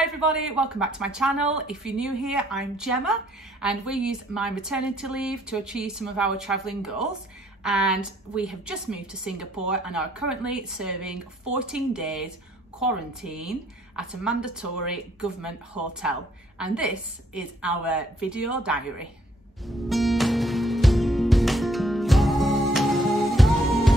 Hi everybody, welcome back to my channel. If you're new here, I'm Gemma and we use my maternity leave to achieve some of our travelling goals and we have just moved to Singapore and are currently serving 14 days quarantine at a mandatory government hotel and this is our video diary.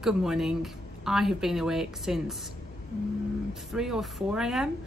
Good morning. I have been awake since um, 3 or 4 a.m.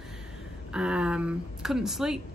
Um, couldn't sleep.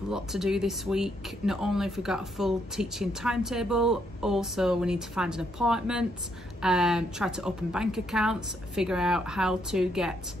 A lot to do this week. Not only have we got a full teaching timetable, also we need to find an appointment, um, try to open bank accounts, figure out how to get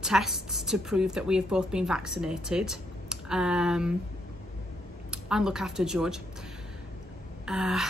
tests to prove that we have both been vaccinated, um, and look after George. Uh,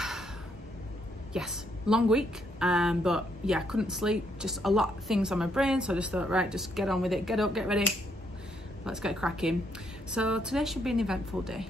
yes, long week um, but yeah couldn't sleep just a lot of things on my brain so I just thought right just get on with it get up get ready. Let's get cracking. So today should be an eventful day.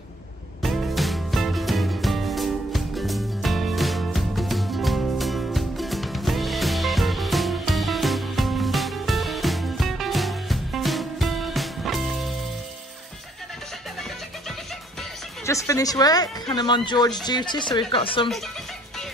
Just finished work and I'm on George duty so we've got some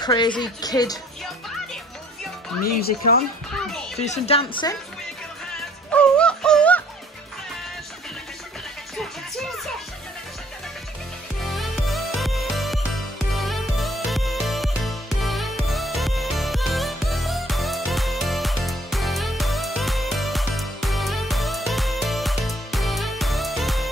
crazy kid music on. Do some dancing.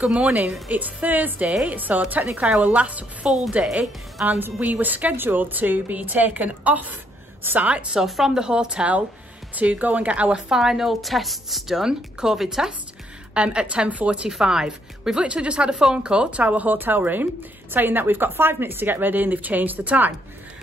Good morning. It's Thursday, so technically our last full day, and we were scheduled to be taken off site, so from the hotel, to go and get our final tests done, COVID test, um, at 10.45. We've literally just had a phone call to our hotel room saying that we've got five minutes to get ready and they've changed the time.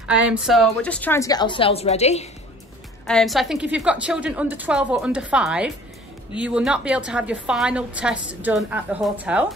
Um, so we're just trying to get ourselves ready. Um, so I think if you've got children under 12 or under five, you will not be able to have your final test done at the hotel.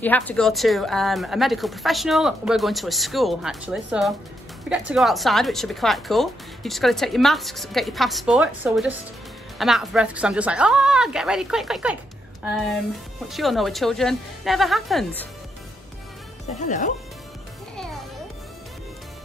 You have to go to um, a medical professional. We're going to a school actually, so we get to go outside, which should be quite cool. You just got to take your masks, get your passport. So we're just, I'm out of breath because I'm just like, oh, get ready, quick, quick, quick. Um, which you all know with children, never happens. Say hello. Hello.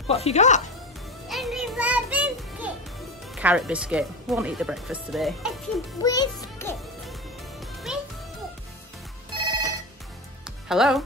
What have you got? Carrot biscuit. Won't eat the breakfast today. It's a biscuit. Biscuit. Hello?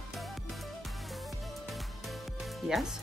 Yes?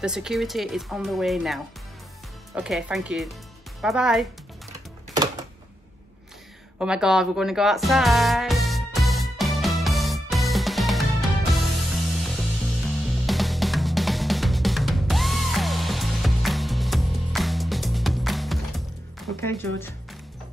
The security is on the way now. Okay, thank you. Bye-bye. Oh my God, we're going to go outside. Okay, George.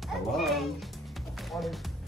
Hello.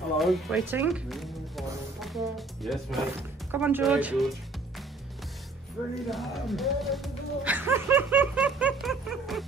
Hello. Waiting. Yes, mate. Come on, George. Hey, George. Freedom.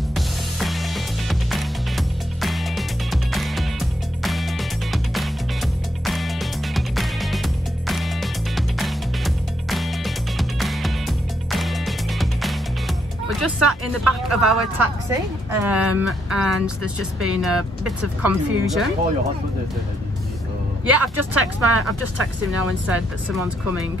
sat in the back of our taxi um, and there's just been a bit of confusion. Call your husband and say that he's, Yeah, I've just texted my, I've just texted him now and said that someone's coming.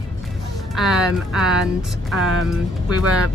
Um, and um, we were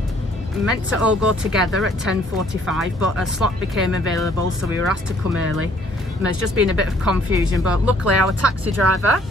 meant to all go together at 10.45 but a slot became available so we were asked to come early and there's just been a bit of confusion but luckily our taxi driver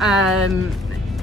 um,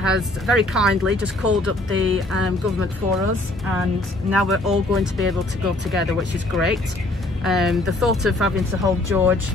has very kindly just called up the um, government for us and now we're all going to be able to go together which is great. Um, the thought of having to hold George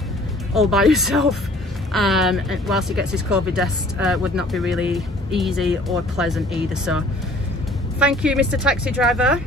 all by yourself um, whilst he gets his COVID test uh, would not be really easy or pleasant either so thank you Mr taxi driver.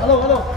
Hello, hello.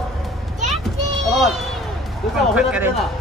Daddy. Hello.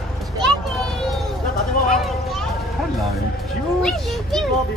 We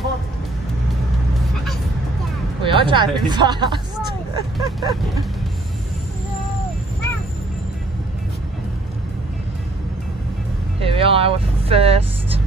are driving fast. Here we are, our first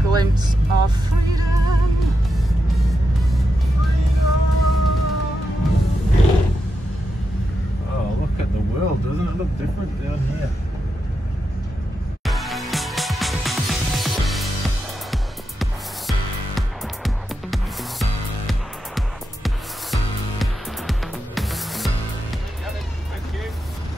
glimpse of freedom. Oh, look at the world. Doesn't it look different down here?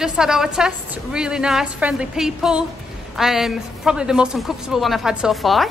Just had our test, really nice, friendly people. Um, probably the most uncomfortable one I've had so far.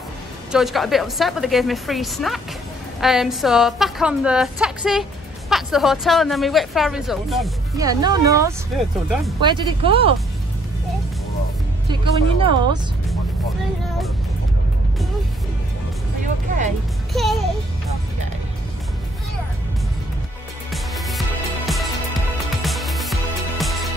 George got a bit upset, but they gave me a free snack. Um, so back on the taxi, back to the hotel, and then we wait for our results. done. Yeah, no nose. Yeah, it's all done. Where did it go? Did it go in your nose? Are you okay? Okay. Okay.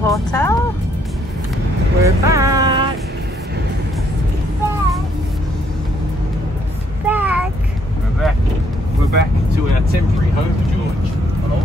Hotel. We're back. Back. Back. We're back. We're back to our temporary home, George. Hello.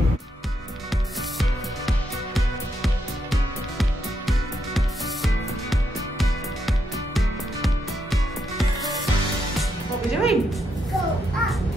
What are we doing? Go up.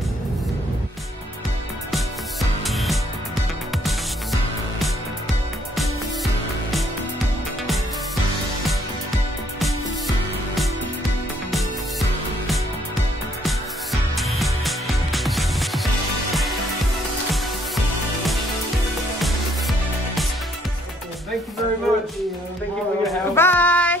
You. Thank you for your help. Goodbye.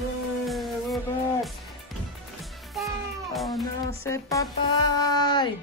We're back. Oh no, say bye bye.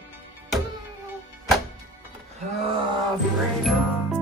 Ah, Freedom.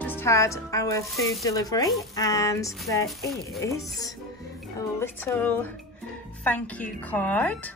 Just had our food delivery and there is a little thank you card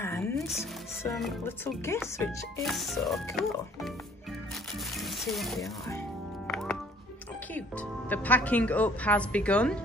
and some little gifts which is so cool. Let's see what they are. Cute. The packing up has begun.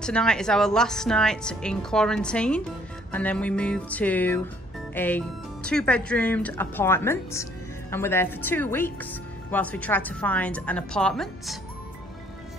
Tonight is our last night in quarantine and then we move to a two bedroomed apartment and we're there for two weeks whilst we try to find an apartment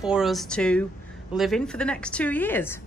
for us to live in for the next two years.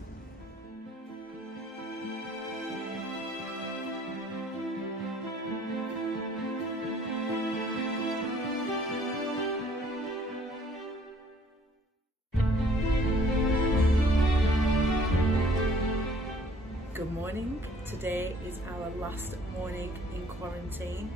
Today is our last morning in quarantine.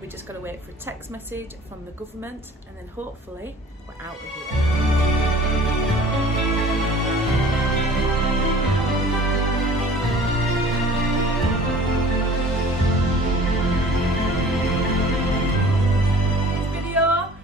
We're just got to wait for a text message from the government and then hopefully we're out of here.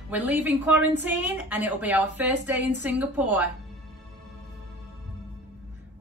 We're leaving quarantine and it'll be our first day in Singapore.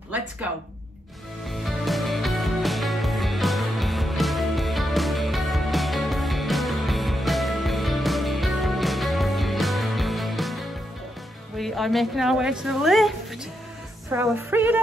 Let's go. We are making our way to the lift for our freedom.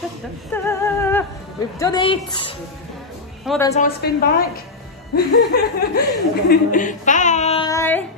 Da, da, da. We've done it. Oh, there's our spin bike. Bye.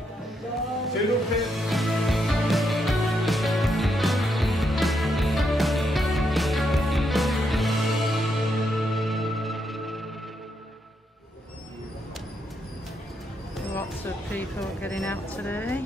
Lots of people getting out today.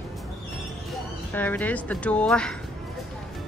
There it is, the door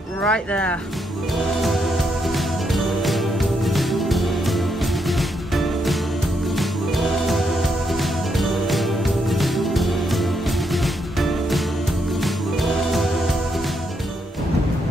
right there.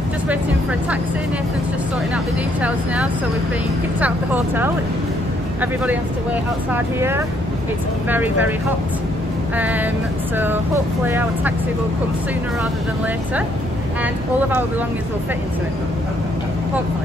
Just waiting for a taxi. Nathan's just sorting out the details now. So we've been kicked out of the hotel. Everybody has to wait outside here. It's very, very hot. Um, so hopefully our taxi will come sooner rather than later and all of our belongings will fit into it. Hopefully.